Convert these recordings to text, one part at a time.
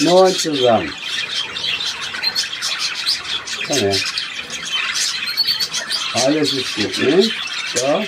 neun zusammen. Komm her. Alles ist gut, ne? So.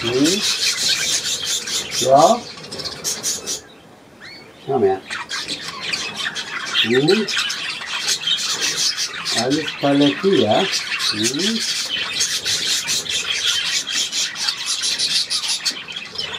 Hm. So. Komm her. Hm. Alles Paletti, ja? Hm.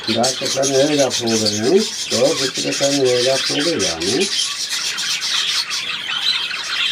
Da ist der kleine Helga-Vogel, ne? So, bist du der kleine Helga-Vogel, ja, ne?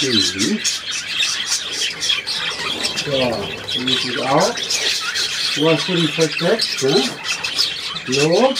Mhm. So, wie sieht aus? Wo hast du dich versteckt, ne? So.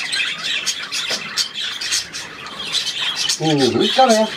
Mhm, komm her.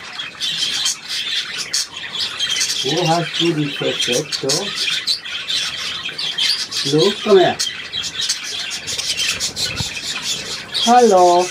Wo hast du dich versteckt, so? Los, komm her. Hallo.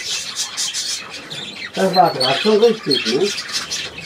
Das war gerade schon richtig, ne?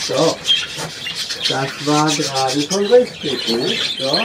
So. Das war gerade schon richtig, ne? So.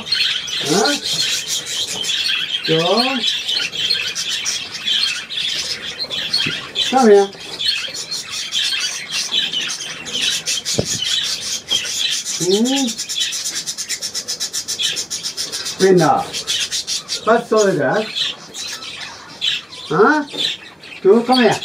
Ja? So. Komm her. Hm. Spinner. Was soll das? Ha? Du, komm her.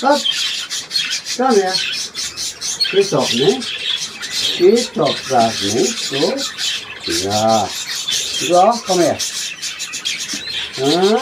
Komm. Komm her. Ist doch, ne? Geht doch, sag nicht. So. Ja. So, komm her. Ja.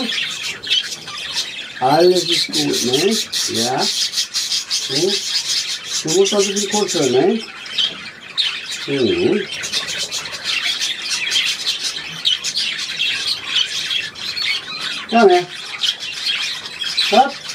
Alles ist gut, ne? Ja. Du, du musst noch ein bisschen kuscheln, ne? Mhm. Komm her. Hopp.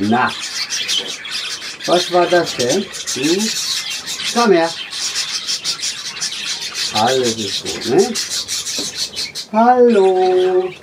Na. Was war das denn? Hm? Komm her. Alles ist gut, ne? Hallo.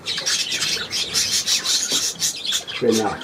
Genau.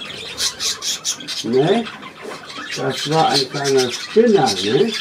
Ne? Das war ein kleiner Spinner, ne?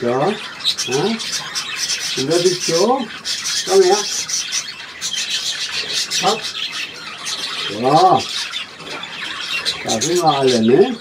So. Ja? Und das ist so. Komm her. Hopp. So. Da sind wir alle, ne?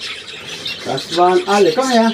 Das waren alle. Komm her.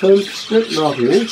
Fünf Stück noch, ne?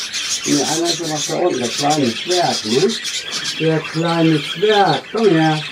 Ne, einer ist noch da unten, der kleine Zwerg, ne? Der kleine Zwerg. Komm her.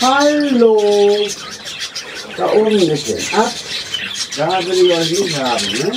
Hallo. Da oben nicht hin. Ab. Da will ich euch nicht haben, ne?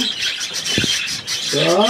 So.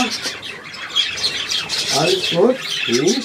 Alles gut? Hm?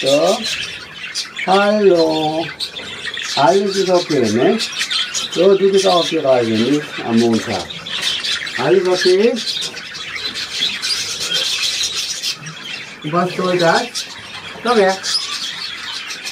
So. Hallo. Alles ist okay, ne? So, du bist auf die Reise, nicht am Montag. Alles okay? Was soll das? Komm her.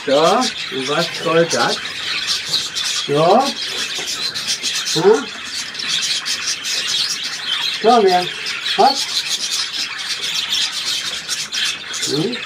So, und was soll das? So. Hm? Komm her. Hopp. Hm?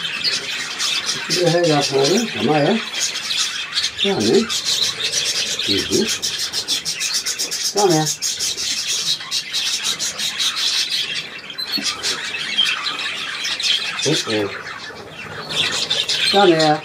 Ist der Helga? Komm mal her. Ja, ne? Mhm. Komm her. Oh, oh. Komm her.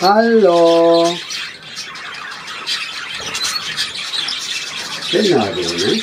Hallo. Spinner, du, ne?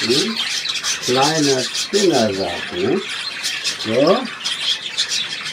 Hm? Kleiner Spinner, sagt, ne? So.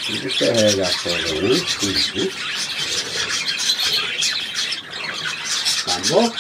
Der Helga vorne, ne? Mhm. Hamburg.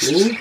Gut.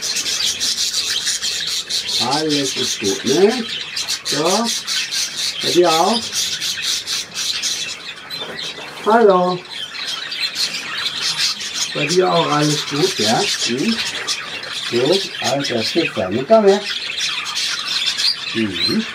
Alles ist gut, ne? So. Bei dir auch? Hallo. Bei dir auch alles gut, ja? Hm? So, alter Fischer, ne? Komm her. Mhm.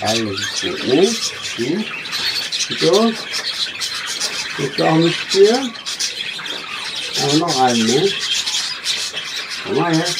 Alles ist gut, ne? Hm? So. Ist auch nicht hier. Aber noch einen, ne? Komm mal her.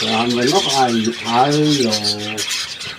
Da haben wir noch einen. Hallo.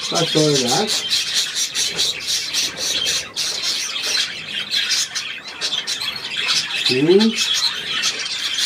Was soll das? Hm?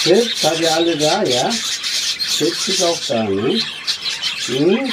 Jetzt seid ihr alle da, ja? Sitz ist auch da, ne? Hm?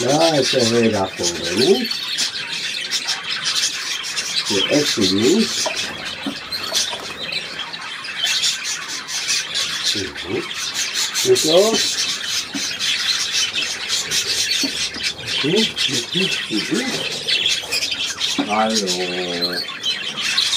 Da ist der Rädervogel, ne? Wir essen. Nicht? Mhm. Mhm. Mhm. Hallo.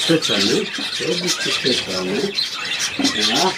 Füttern, ne? So bist du ne? Ja.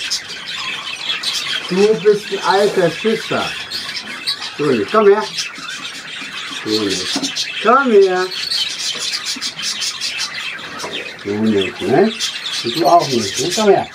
Du bist ein alter Fischer. Du, komm her. Nicht. Komm her. Du nicht, ne? Und du auch nicht, ne? Komm her.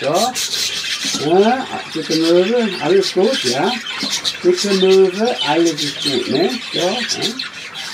So. Ja, bitte Möwe, alles gut, ja? Bitte Möwe, alles ist gut, ne? So, ja?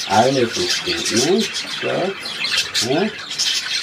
Alles ist gut, ne? So. Ja?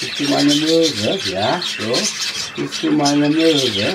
Bist du meine Möwe? Ja, so. Bist du meine Möwe? So, ja,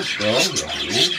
ne?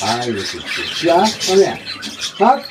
Alles ist gut. Ja, komm her. Hopp.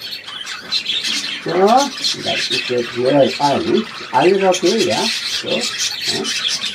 So, das ist jetzt hier alles. Alles okay, ja? So, ja?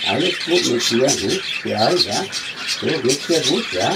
Alles gut mit dir, ne? Ja, ja. So, geht's dir gut, ja?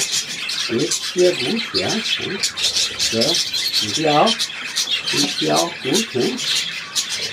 Geht's dir gut, ja? Hm? So, und dir auch? Geht's dir auch gut, hm?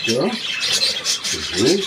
So. Mhm.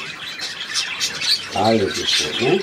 Alles ist gut, ne?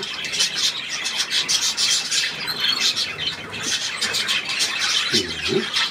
Mhm.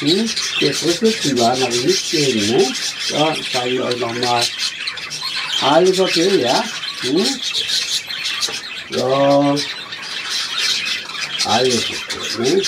Hm? Der Frühstückszwiebeln habe ich nicht gegeben, ne? So, zeige ich euch nochmal. Alles okay, ja? Hm? So. Alles okay, ne?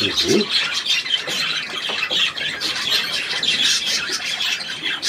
Mhm.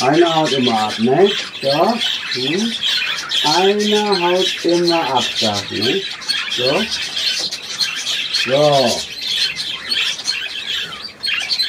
Einer haut immer ab, ne? So. Hm? Einer haut immer ab, sagt, ne? So. So.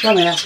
Komm her.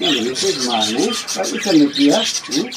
Ja, dann guck mal, ne? Was ist denn mit dir? Hm?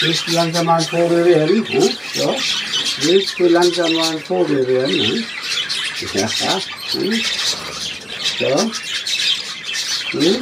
Willst du langsam mal ein Vogel werden? Hm? So. Willst du langsam mal ein Vogel werden? Hm? Ja, ja. Hm? So. Hm?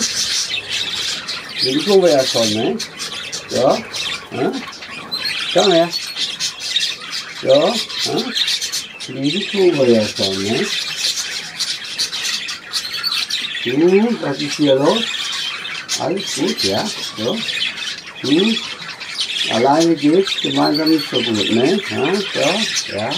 Den tun wir ja schon, ne? So. Hm? Komm her. So. Hm? Den tun wir ja schon, ne? Hm, was ist hier los? Alles gut, ja? So. Hm. Alleine geht's, gemeinsam nicht so gut, ne? Ja, so, ja.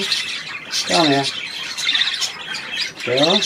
Komm her. So. Ja.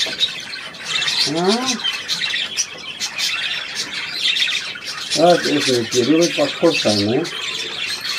Das ist nicht hier. Du willst was kuscheln, ne?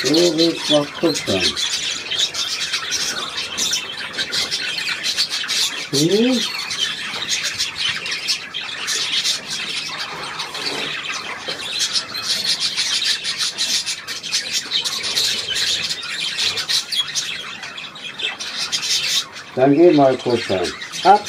Du willst was kuscheln. Hm. Dann geh mal kuscheln. Ab.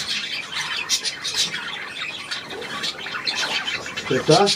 Bitte?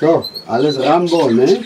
So, alles Rambo, ne?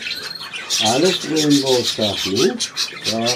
Alles Rainbow-Stuff, ne? So,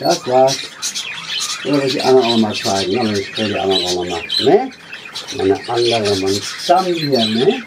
das war's. Würde ich die anderen auch mal zeigen, aber ich will die anderen auch mal machen, ne? Meine andere, mein Stamm hier, ne?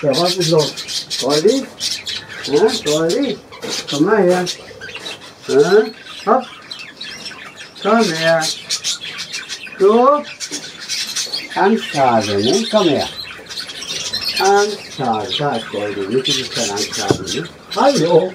So, was ist los? Goldi? Ja, Goldi? Komm mal her. Ja, hopp. Komm her. So. Angsthase, ne? Komm her. Angsthase, da ist. Nicht, das ist kein Angsthase, ne? Hallo.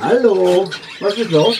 Hallo. Was ist los?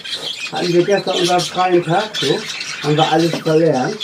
Hatten wir gestern unseren freien Tag, so? Haben wir alles verlernt?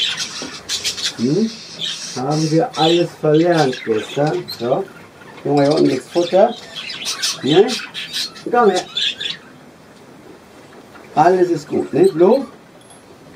Hm? Haben wir alles verlernt gestern? So. Junge, hier unten gibt's Futter. Ne? Komm her. Alles ist gut, ne? Lo?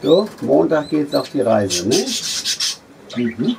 So, Montag geht's auf die Reise, ne? Mhm.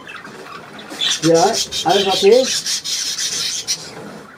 Ja, alles okay?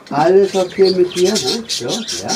Alles okay mit dir, ne? So, ja.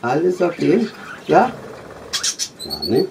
Alles okay? Ja? Ja, ne?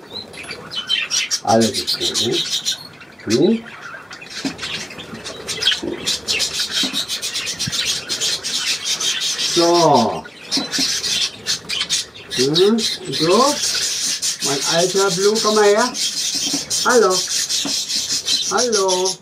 Alles ist gut, ne? Hm? So. Hm, so. Mein alter Blue, komm mal her. Hallo. Hallo.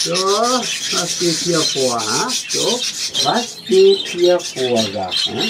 So, was geht hier vor? Ha? So, was geht hier vor? Da, ha?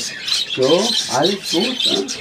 So, alles gut?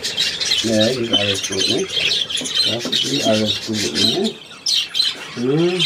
Ne, nicht alles gut, ne? Das ist alles gut, ne? Hm.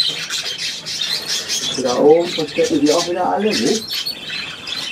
Da oben verstecken die auch wieder alle, ne?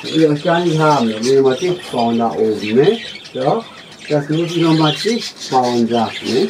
will ich euch gar nicht haben. Da will ich mal dicht bauen da oben, ne? So, das muss ich nochmal dicht bauen, sagt, ne?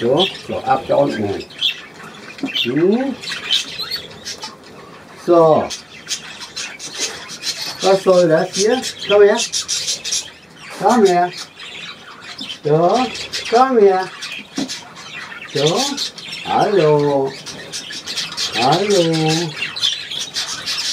So, so, ab da unten hin. Hm. So. Was soll das hier? Komm her. Komm her. So, komm her. So, hallo. Hallo.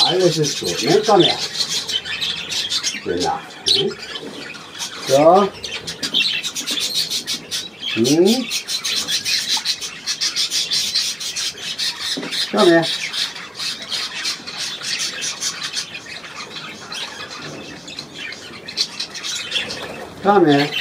Alles ist gut, ne? Komm her. Genau. Hm? So. Hm. Komm her. Komm her.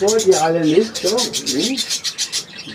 Wollt ihr alle nicht so? Hm?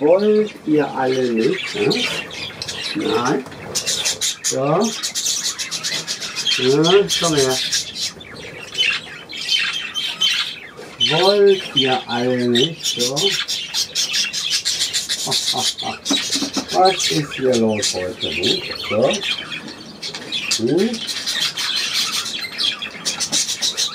Wollt ihr alle nicht? Hm? Nein. So. Ja, komm her. Wollt ihr alle nicht? So. Was ist hier los heute? Hm? So. Hm?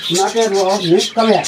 Schnacker, du auch nicht? Komm her.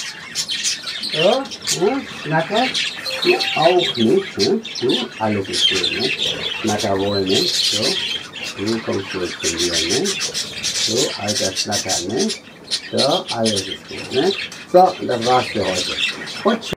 So. Hm? Schnacker. Du auch nicht. Hm? Du? Alles ist gut, ne? Schnacker wohl nicht. So. Du kommst jetzt von dir, ne? So, alter Schnacker, ne? So, alles gut, ne? So, das war's für heute. Und